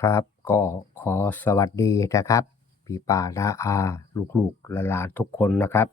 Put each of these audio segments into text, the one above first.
ครับ ก็ขอสวัสดีนะครับ พี่ป่านาอาลูกๆละหลานทุกคนนะครับ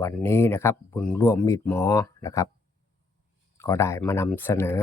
วันนี้นะครับบุญร่วมมีดหมอนะครับ ก็ได้มานำเสนอ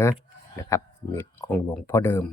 นะครับมีดของหลวงพ่อเดิม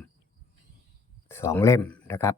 สองเล่มนะครับ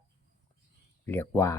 เรียกว่า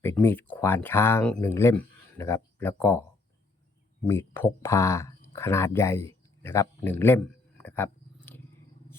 เป็นมีดควานช้างหนึ่งเล่มนะครับ แล้วก็มีดพกพาขนาดใหญ่นะครับหนึ่งเล่มนะครับ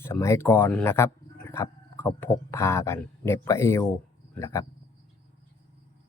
สมัยก่อนนะครับนะครับ เขาพกพากันเน็บกับเอวนะครับ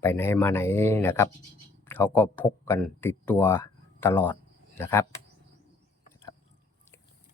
ไปไหนมาไหนนะครับ เขาก็พกกันติดตัวตลอดนะครับ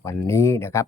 วันนี้นะครับ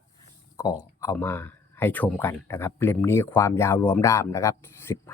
ก็เอามาให้ชมกันนะครับ เล่มนี้ความยาวรวมด้ามนะครับ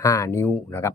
15 นิ้วนะครับ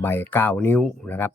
ใบ 9 นิ้วนะครับ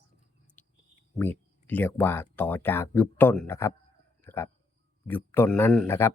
มีดเรียกว่าต่อจากยุบต้นนะครับนะครับ ยุบต้นนั้นนะครับ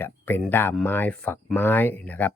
จะเป็นด้ามไม้ฝักไม้นะครับ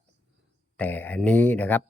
แต่อันนี้นะครับ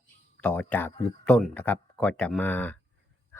ต่อจากยุบต้นนะครับ ก็จะมา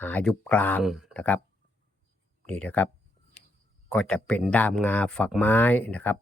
หายุบกลางนะครับนี่นะครับ ก็จะเป็นด้ามงาฝักไม้นะครับ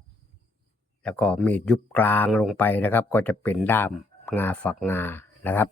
แล้วก็มีดยุบกลางลงไปนะครับ ก็จะเป็นด้ามงาฝักงานะครับ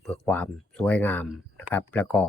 เพื่อความสวยงามนะครับ แล้วก็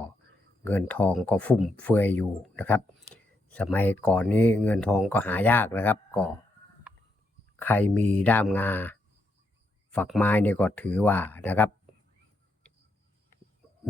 เงินทองก็ฟุ่มเฟือยอยู่นะครับ สมัยก่อนนี้เงินทองก็หายากนะครับก็ ใครมีด้ามงา ฝักไม้เนี่ยก็ถือว่านะครับ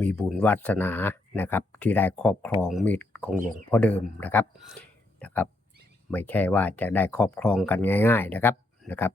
มีบุญวาสนานะครับ ที่ได้ครอบครองมีดของหลวงพ่อเดิมนะครับนะครับ ไม่ใช่ว่าจะได้ครอบครองกันง่าย ๆนะครับนะครับ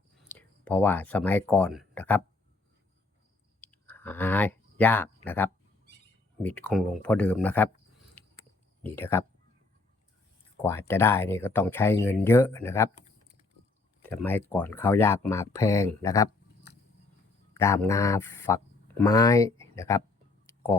เพราะว่าสมัยก่อนนะครับหายากนะครับมีดของหลวงพ่อเดิมนะครับนี่นะครับ กว่าจะได้นี่ก็ต้องใช้เงินเยอะนะครับ สมัยก่อนเขายากหมากแพงนะครับดามงาฝักไม้นะครับ ก็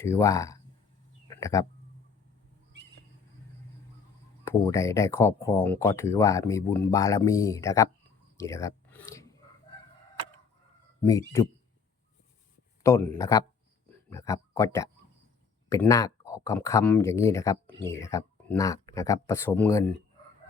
ถือว่านะครับ ผู้ใดได้ครอบครองก็ถือว่ามีบุญบารมีนะครับนี่นะครับ มีจุบต้นนะครับนะครับ ก็จะเป็นนาคออกคำคำอย่างนี้นะครับนี่นะครับ นาคนะครับผสมเงิน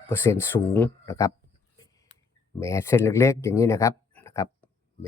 เปอร์เซ็นต์สูงนะครับแหมเส้นเล็กๆ อย่างนี้นะครับนะครับแหม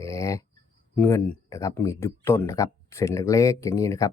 เงินนะครับมีดยุบต้นนะครับ เส้นเล็กๆ อย่างนี้นะครับ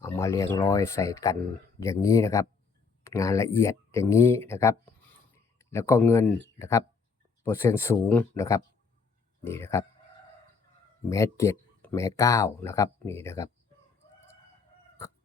เอามาเรียงร้อยใส่กันอย่างนี้นะครับ งานละเอียดอย่างนี้นะครับ แล้วก็เงินนะครับเปอร์เซ็นต์สูงนะครับนี่นะครับ แม้เจ็ดแม้เก้านะครับนี่นะครับ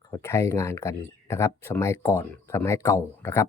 เขาใช้งานกันนะครับ สมัยก่อนสมัยเก่านะครับ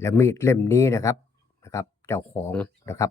และมีดเล่มนี้นะครับนะครับ เจ้าของนะครับ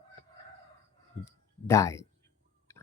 ได้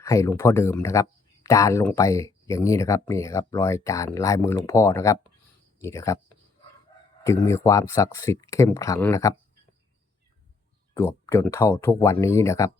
ให้หลวงพ่อเดิมนะครับ จานลงไปอย่างนี้นะครับนี่นะครับ รอยจานลายมือหลวงพ่อนะครับ นี่นะครับ จึงมีความศักดิ์สิทธิ์เข้มขลังนะครับจวบจนเท่าทุกวันนี้นะครับ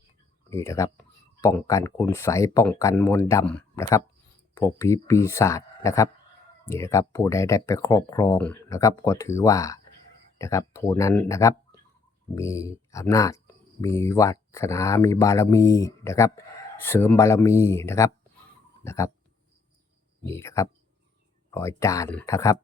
นี่นะครับ ป้องกันคุณใสป้องกันมนต์ดำนะครับพวกผีปีศาจนะครับนี่นะครับผู้ใดได้ไปครอบครองนะครับ ก็ถือว่า นะครับผู้นั้นนะครับ มีอำนาจ มีวาสนา มีบารมีนะครับ เสริมบารมีนะครับนะครับ นี่นะครับรอยจานนะครับ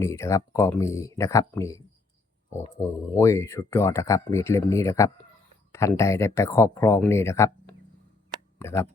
นี่นะครับก็มีนะครับนี่โอ้โหสุดยอดนะครับ มีดเล่มนี้นะครับ ท่านใดได้ไปครอบครองนี่นะครับนะครับ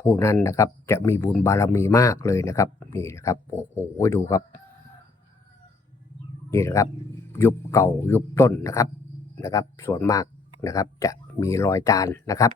ผู้นั้นนะครับจะมีบุญบารมีมากเลยนะครับ นี่นะครับโอ้โหดูครับ นี่นะครับ ยุบเก่ายุบต้นนะครับนะครับ ส่วนมากนะครับ จะมีรอยจานนะครับ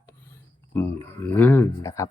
อืมนะครับ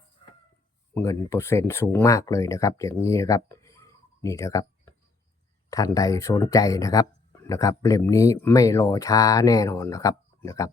เงินเปอร์เซ็นต์สูงมากเลยนะครับ อย่างนี้นะครับ นี่นะครับ ท่านใดสนใจนะครับนะครับ เล่มนี้ไม่รอช้าแน่นอนนะครับนะครับ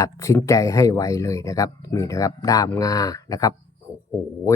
ตัดสินใจให้ไวเลยนะครับ นี่นะครับ ด้ามงานะครับโอ้โห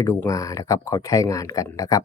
ดูงานะครับ เขาใช้งานกันนะครับ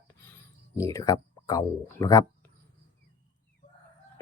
นี่นะครับ เก่านะครับ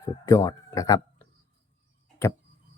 สุดยอดนะครับ จะ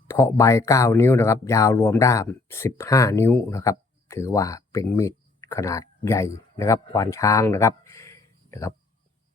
เพาะใบเก้านิ้วนะครับ ยาวรวมด้ามสิบห้านิ้วนะครับ ถือว่าเป็นมีดขนาดใหญ่นะครับ ควานช้างนะครับนะครับ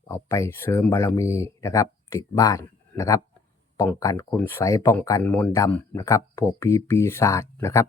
เอาไปเสริมบารมีนะครับ ติดบ้านนะครับ ป้องกันคุณไสป้องกันมนต์ดำนะครับพวกปีปีศาจนะครับ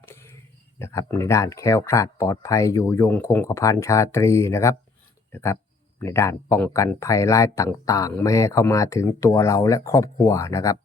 นะครับ ในด้านแคล้วคลาดปลอดภัยอยู่ยงคงกระพันชาตรีนะครับนะครับ ในด้านป้องกันภัยร้ายต่างๆ ไม่ให้เข้ามาถึงตัวเราและครอบครัวนะครับ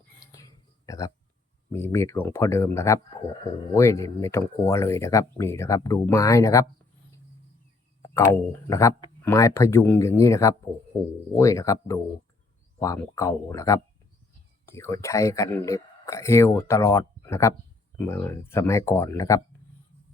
นะครับ มีมีดหลวงพ่อเดิมนะครับโอ้โหนี่ไม่ต้องกลัวเลยนะครับนี่นะครับ ดูไม้นะครับ เก่านะครับ ไม้พยุงอย่างนี้นะครับโอ้โหนะครับ ดูความเก่านะครับ ที่เขาใช้กันเด็กกับเอวตลอดนะครับเมื่อสมัยก่อนนะครับ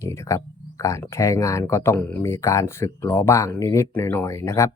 นี่นะครับ การใช้งานก็ต้องมีการสึกหลอบ้างนิดๆหน่อยๆนะครับ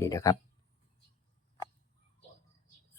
นี่นะครับ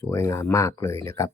สวยงามมากเลยนะครับ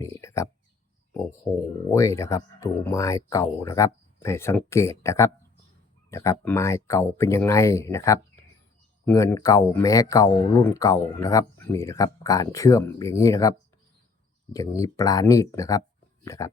นี่นะครับ โอ้โหนะครับดูไม้เก่านะครับให้สังเกตนะครับนะครับ ไม้เก่าเป็นยังไงนะครับ เงินเก่าแม้เก่ารุ่นเก่านะครับ นี่นะครับ การเชื่อมอย่างนี้นะครับ อย่างนี้ปลาณีตนะครับนะครับ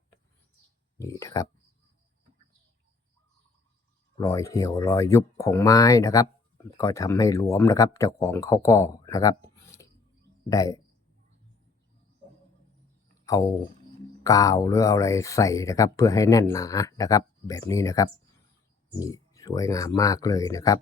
นี่นะครับ รอยเหี่ยวรอยยุบของไม้นะครับ ก็ทำให้หลวมนะครับ เจ้าของเขาก็นะครับ ได้ เอากาวหรือเอาอะไรใส่นะครับ เพื่อให้แน่นหนานะครับ แบบนี้นะครับนี่สวยงามมากเลยนะครับ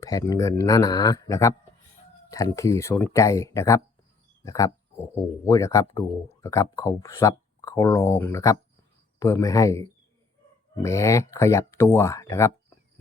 แผ่นเงินหนาๆนะครับทันทีสนใจนะครับนะครับโอ้โหนะครับดูนะครับเขาซับเขาลองนะครับ เพื่อไม่ให้แหมขยับตัวนะครับ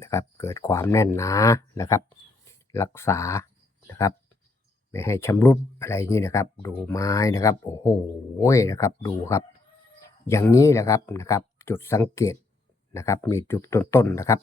นะครับ เกิดความแน่นหนานะครับ รักษานะครับ ไม่ให้ชำรุดอะไรนี้นะครับ ดูไม้นะครับ โอ้โหนะครับดูครับ อย่างนี้แหละครับนะครับ จุดสังเกตนะครับ มีจุดต้นๆนะครับ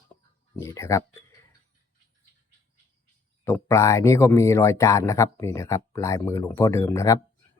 นี่นะครับ ตรงปลายนี้ก็มีรอยจานนะครับนี่นะครับ ลายมือหลวงพ่อเดิมนะครับ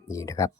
นี่นะครับ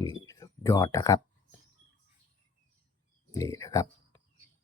นี่ยอดนะครับ นี่นะครับ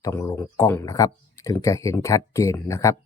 ต้องลงกล้องนะครับ ถึงจะเห็นชัดเจนนะครับ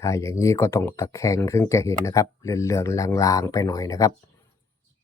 ถ้าอย่างนี้ก็ต้องตะแคงถึงจะเห็นนะครับเรืองๆลางๆไปหน่อยนะครับ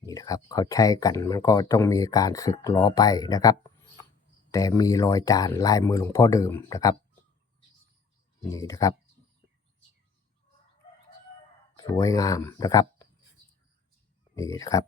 นี่นะครับเขาใช้กันมันก็ต้องมีการสึกล้อไปนะครับ แต่มีรอยจานลายมือหลวงพ่อเดิมนะครับนี่นะครับ สวยงามนะครับนี่นะครับ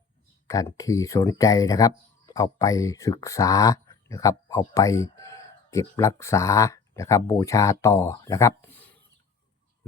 ท่านที่สนใจนะครับ เอาไปศึกษา นะครับ เอาไปเก็บรักษานะครับ บูชาต่อนะครับ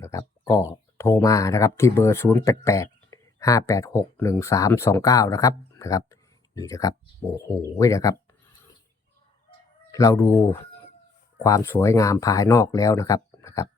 นะครับ ก็โทรมานะครับที่เบอร์ 0 8 8 5 8 6 1 3 2 9 นะครับนะครับนี่นะครับโอ้โหนะครับ เราดูความสวยงามภายนอกแล้วนะครับนะครับ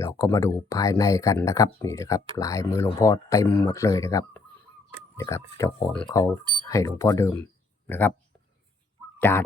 เราก็มาดูภายในกันนะครับ นี่นะครับลายมือหลวงพ่อเต็มหมดเลยนะครับนะครับ เจ้าของเขาให้หลวงพ่อเดิมนะครับ จาน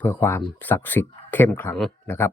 เพื่อความศักดิ์สิทธิ์เข้มขลังนะครับ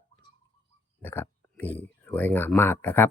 นะครับนี่สวยงามมากนะครับ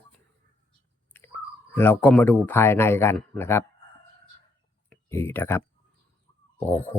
เราก็มาดูภายในกันนะครับนี่นะครับโอ้โห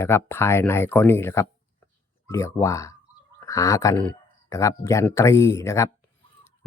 นะครับ ภายในก็นี่แหละครับ เรียกว่าหากันนะครับ ยันตรีนะครับ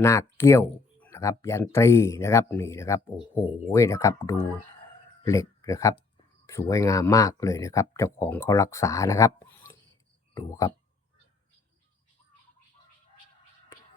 นาคเกี้ยวนะครับ ยันตรีนะครับนี่นะครับโอ้โหนะครับ ดูเหล็กนะครับ สวยงามมากเลยนะครับ เจ้าของเขารักษานะครับ ดูครับ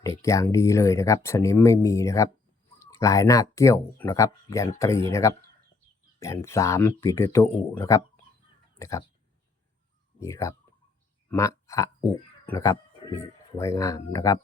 เด็กอย่างดีเลยนะครับ สนิมไม่มีนะครับ ลายหน้าเกี้ยวนะครับ ยันตรีนะครับแผ่นสามปิดด้วยตัวอุนะครับนะครับ นี่ครับมะอะอุนะครับนี่สวยงามนะครับ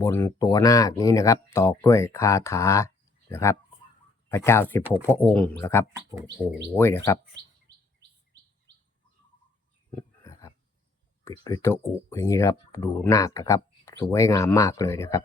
บนตัวนาคนี้นะครับ ตอกด้วยคาถานะครับ พระเจ้าสิบหกพระองค์นะครับโอ้โหนะครับ ปิดด้วยตัวอุอย่างนี้ครับ ดูนาคนะครับ สวยงามมากเลยนะครับ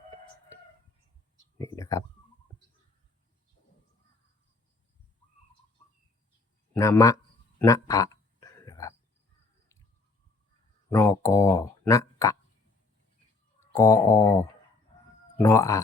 นี่นะครับนามะนะอะนะครับนอกนะกะกอนออะ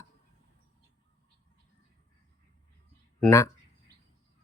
นะ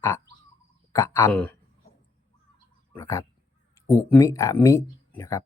อะกะอังนะครับ อุมิอะมินะครับ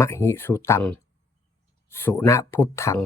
มหิสุตัง สุณพุทธัง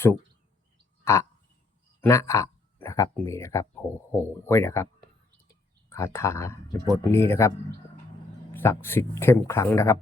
สุอะนะอะนะครับนี่นะครับโอ้โหไว้นะครับคาถาในบทนี้นะครับศักดิ์สิทธิ์เข้มขลังนะครับ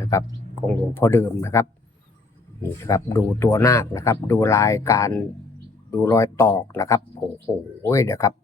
นะครับ ของหลวงพ่อเดิมนะครับนี่นะครับดูตัวนาคนะครับ ดูลายการดูรอยตอกนะครับโอ้โหนะครับ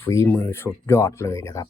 ฝีมือสุดยอดเลยนะครับ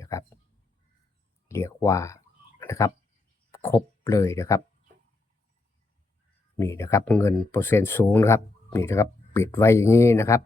นะครับ เรียกว่านะครับครบเลยนะครับนี่นะครับเงินเปอร์เซ็นต์สูงนะครับนี่นะครับปิดไว้อย่างนี้นะครับ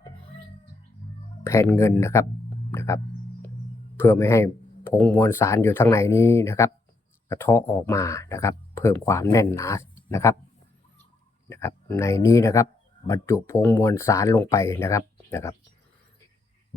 แผ่นเงินนะครับนะครับ เพื่อไม่ให้ผงมวลสารอยู่ข้างในนี้นะครับ กระเทาะออกมานะครับ เพิ่มความแน่นหนานะครับนะครับ ในนี้นะครับบรรจุผงมวลสารลงไปนะครับนะครับ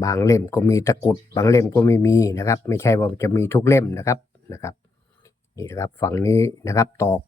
บางเล่มก็มีตะกุด บางเล่มก็ไม่มีนะครับ ไม่ใช่ว่าจะมีทุกเล่มนะครับนะครับ นี่นะครับฝั่งนี้นะครับตอก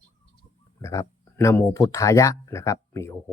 นะครับนโมพุทธายะนะครับนี่โอ้โห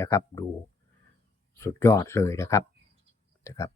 นะครับ ดูสุดยอดเลยนะครับนะครับ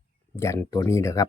ยันตัวนี้นะครับ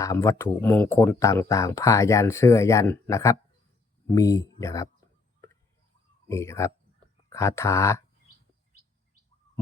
ตามวัตถุมงคลต่างๆ ผ้ายันเสื้อยันนะครับ มีนะครับ นี่นะครับคาถา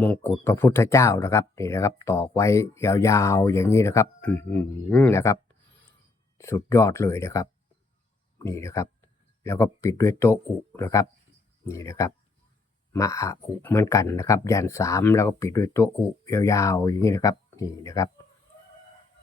มงกุฎพระพุทธเจ้านะครับนี่นะครับ ตอกไว้ยาวๆอย่างนี้นะครับอืนะครับ สุดยอดเลยนะครับ นี่นะครับ แล้วก็ปิดด้วยโตอุนะครับ นี่นะครับมาอาอุเหมือนกันนะครับ ยันสามแล้วก็ปิดด้วยตัวอุยาวๆอย่างนี้นะครับ นี่นะครับ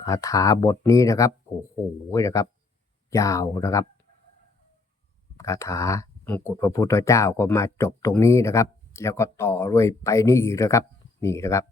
คาถาบทนี้นะครับโอ้โหนะครับ ยาวนะครับคาถามงกุฎพระพุทธเจ้าก็มาจบตรงนี้นะครับ แล้วก็ต่อด้วยไปนี่อีกนะครับ นี่นะครับ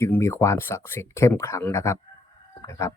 จึงมีความศักดิ์สิทธิ์เข้มขลังนะครับนะครับ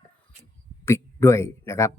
ปิดด้วยนะครับ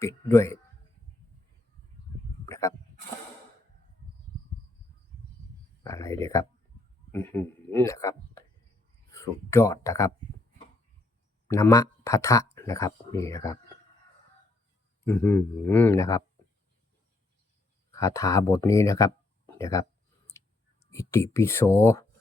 ปิดด้วยนะครับ อะไรเนี่ยครับนะครับ สุดยอดนะครับนมะพัทะนะครับ นี่นะครับ อือหือนะครับคาถาบทนี้นะครับนะครับ อิติปิโส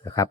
นะครับ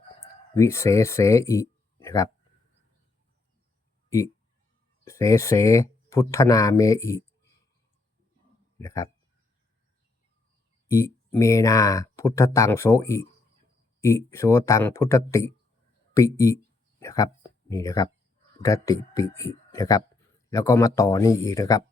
วิเศษเสอินะครับ อิเสเสพุทธนาเมอินะครับ อิเมนาพุทธตังโสอิ อิโสตังพุทธติปิอินะครับ นี่นะครับพุทธติปิอินะครับ แล้วก็มาต่อนี่อีกนะครับ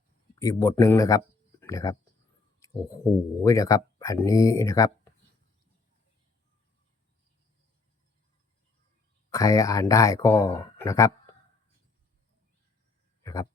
อีกบทหนึ่งนะครับนะครับโอ้โหนะครับ อันนี้นะครับ ใครอ่านได้ก็นะครับนะครับ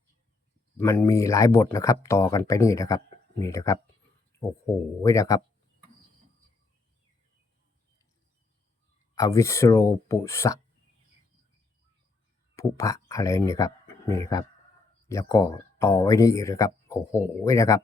มันมีหลายบทนะครับ ต่อกันไปนี่นะครับ นี่นะครับโอ้โหนะครับอวิสโรปุสะภุพะอะไรนี่ครับ นี่ครับ แล้วก็ ต่อไว้นี่อีกนะครับ โอ้โหนะครับ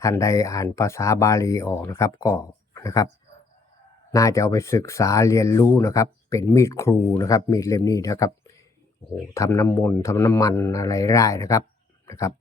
ท่านใดอ่านภาษาบาลีออกนะครับ ก็นะครับ น่าจะเอาไปศึกษาเรียนรู้นะครับ เป็นมีดครูนะครับ มีดเล่มนี้นะครับโอ้โหทำน้ำมนต์ทำน้ำมันอะไรได้นะครับนะครับ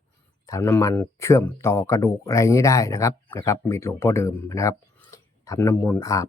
ทำน้ำมันเชื่อมต่อกระดูกอะไรนี้ได้นะครับนะครับ มีดหลวงพ่อเดิมนะครับทำน้ำมนต์อาบ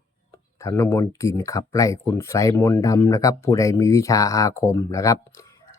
ทำน้ำมนต์กินขับไล่คุณไสมนต์ดำนะครับ ผู้ใดมีวิชาอาคมนะครับ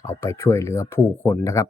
เอาไปช่วยเหลือผู้คนนะครับ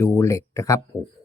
ดูเหล็กนะครับโอ้โห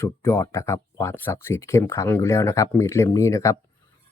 สุดยอดนะครับความศักดิ์สิทธิ์เข้มขังอยู่แล้วนะครับ มีดเล่มนี้นะครับ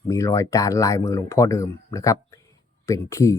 มีรอยจานลายมือหลวงพ่อเดิมนะครับ เป็นที่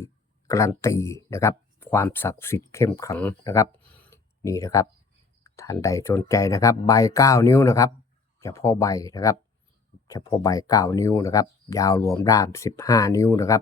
การันตีนะครับ ความศักดิ์สิทธิ์เข้มขังนะครับ นี่นะครับท่านใดสนใจนะครับ ใบเก้านิ้วนะครับเฉพาะใบนะครับเฉพาะใบเก้านิ้วนะครับ ยาวรวมด้ามสิบห้านิ้วนะครับ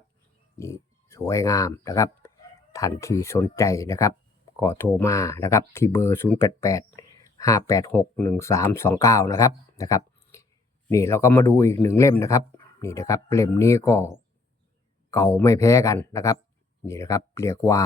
นี่สวยงามนะครับท่านที่สนใจนะครับ ก็โทรมานะครับ ที่เบอร์ 0 8 8 5 8 6 1 3 2 9 นะครับนะครับ นี่เราก็มาดูอีกหนึ่งเล่มนะครับ นี่นะครับเล่มนี้ก็เก่าไม่แพ้กันนะครับ นี่นะครับ เรียกว่า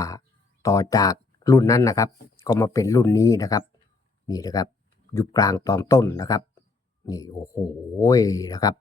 ต่อจากรุ่นนั้นนะครับ ก็มาเป็นรุ่นนี้นะครับ นี่นะครับ ยุคกลางตอนต้นนะครับ นี่โอ้โหนะครับ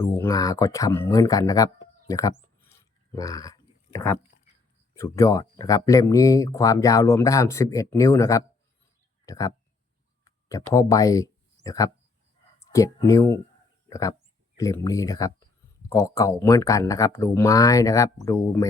ดูงาก็ฉ่ำเหมือนกันนะครับนะครับงานะครับ สุดยอดนะครับ เล่มนี้ความยาวรวมด้าม 11 นิ้วนะครับนะครับเฉพาะใบนะครับ 7 นิ้วนะครับเล่มนี้นะครับก็เก่าเหมือนกันนะครับ ดูไม้นะครับ ดูแหม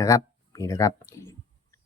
นะครับนี่นะครับ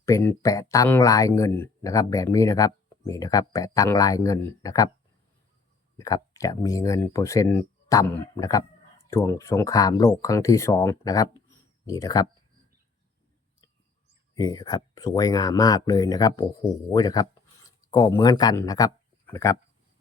เป็นแปะตั้งลายเงินนะครับ แบบนี้นะครับนี่นะครับ แปะตั้งลายเงินนะครับนะครับ จะมีเงินเปอร์เซ็นต์ต่ำนะครับช่วงสงครามโลกครั้งที่สองนะครับ นี่นะครับ นี่นะครับสวยงามมากเลยนะครับโอ้โหนะครับ ก็เหมือนกันนะครับนะครับ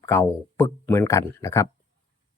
เก่าปึกเหมือนกันนะครับ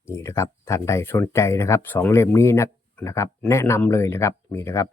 นี่นะครับท่านใดสนใจนะครับสองเล่มนี้นะนะครับ แนะนำเลยนะครับนี่นะครับ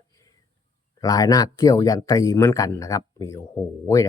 ลายหน้าเกี่ยวยันตรีเหมือนกันนะครับนี่โอ้โห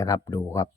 นะครับดูครับ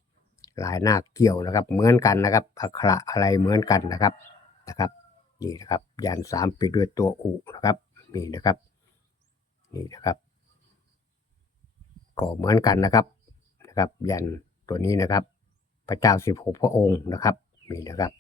ลายหน้าเกี่ยวนะครับ เหมือนกันนะครับอักขระอะไรเหมือนกันนะครับนะครับ นี่นะครับยันสามปิดด้วยตัวอุนะครับนี่นะครับ นี่นะครับ ก็เหมือนกันนะครับนะครับ ยันตัวนี้นะครับ พระเจ้าสิบหกพระองค์นะครับนี่นะครับ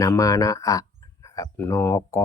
นามานะอะนะครับนก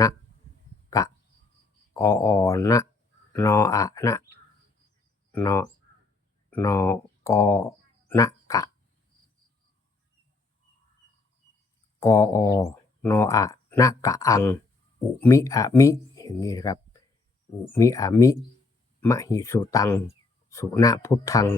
นะกะกออนะนออะนะนอนกนะกะกออนออะนะกะอัง อุมิอะมิอย่างนี้นะครับ อุมิอะมิ มหิสุตัง สุนะพุทธัง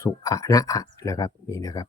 สุอะนะอะนะครับนี่นะครับ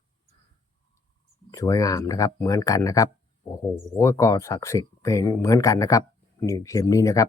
สวยงามนะครับ เหมือนกันนะครับ โอ้โหก็ศักดิ์สิทธิ์เป็นเหมือนกันนะครับ นี่เล่มนี้นะครับ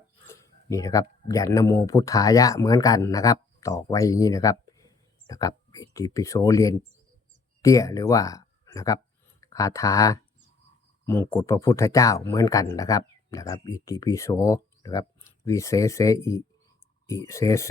นี่นะครับ ยันนโมพุทธายะเหมือนกันนะครับ ตอกไว้อย่างนี้นะครับนะครับอิติปิโสเรียนเตี้ยหรือว่านะครับคาถามงกุฎพระพุทธเจ้าเหมือนกันนะครับนะครับ อิติปิโสนะครับ วิเศษเสอิอิเสเส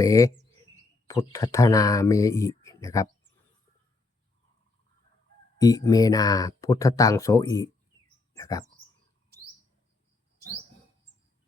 พุทธนาเมอินะครับ อิเมนาพุทธตังโสอินะครับ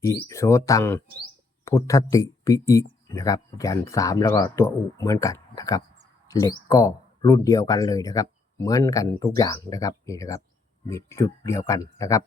อิโสตังพุทธติปิอินะครับยันสามแล้วก็ตัวอุเหมือนกันนะครับ เหล็กก็รุ่นเดียวกันเลยนะครับ เหมือนกันทุกอย่างนะครับนี่นะครับมีจุดเดียวกันนะครับ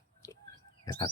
นะครับ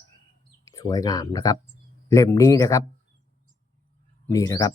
สวยงามนะครับ เล่มนี้นะครับ นี่นะครับ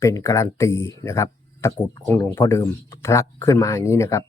เป็นการันตีนะครับ ตะกุดของหลวงพ่อเดิมทะลักขึ้นมาอย่างนี้นะครับ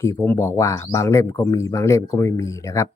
ที่ผมบอกว่าบางเล่มก็มีบางเล่มก็ไม่มีนะครับ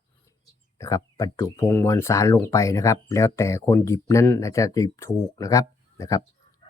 นะครับบรรจุพวงมวลสารลงไปนะครับ แล้วแต่คนหยิบนั้นอาจจะหยิบถูกนะครับนะครับ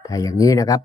ถ้าอย่างนี้นะครับ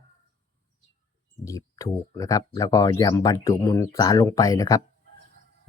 หยิบถูกนะครับ แล้วก็ยำบรรจุมวลสารลงไปนะครับ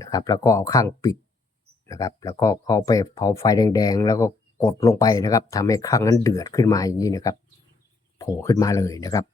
นะครับ แล้วก็เอาข้างปิดนะครับ แล้วก็เข้าไปเผาไฟแดงๆ แล้วก็ กดลงไปนะครับทำให้ข้างนั้นเดือดขึ้นมาอย่างนี้นะครับ โผล่ขึ้นมาเลยนะครับ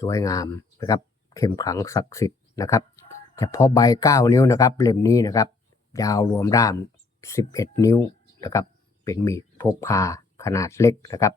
สวยงามนะครับ เข้มขลังศักดิ์สิทธิ์นะครับเฉพาะใบเก้านิ้วนะครับ เล่มนี้นะครับ ยาวรวมด้ามสิบเอ็ดนิ้วนะครับ เป็นมีดพกพาขนาดเล็กนะครับ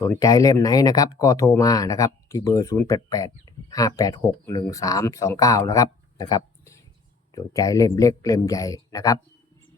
สนใจเล่มไหนนะครับ ก็โทรมานะครับ ที่เบอร์ 0 8 8 5 8 6 1 3 2 9 นะครับนะครับ สนใจเล่มเล็กเล่มใหญ่นะครับ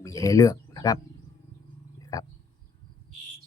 มีให้เลือกนะครับ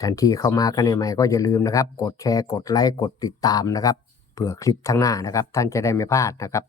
ทันทีเข้ามากันใหม่ๆก็อย่าลืมนะครับ กดแชร์กดไลค์กดติดตามนะครับเผื่อคลิปทั้งหน้านะครับ ท่านจะได้ไม่พลาดนะครับ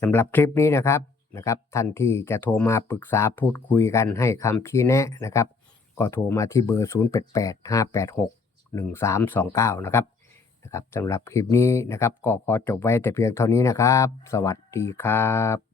สำหรับคลิปนี้นะครับนะครับ ท่านที่จะโทรมาปรึกษาพูดคุยกันให้คำชี้แนะนะครับ ก็โทรมาที่เบอร์ 0 8 8 5 8 6 1 3 2 9 นะครับนะครับสำหรับคลิปนี้นะครับ ก็ขอจบไว้แต่เพียงเท่านี้นะครับ สวัสดีครับ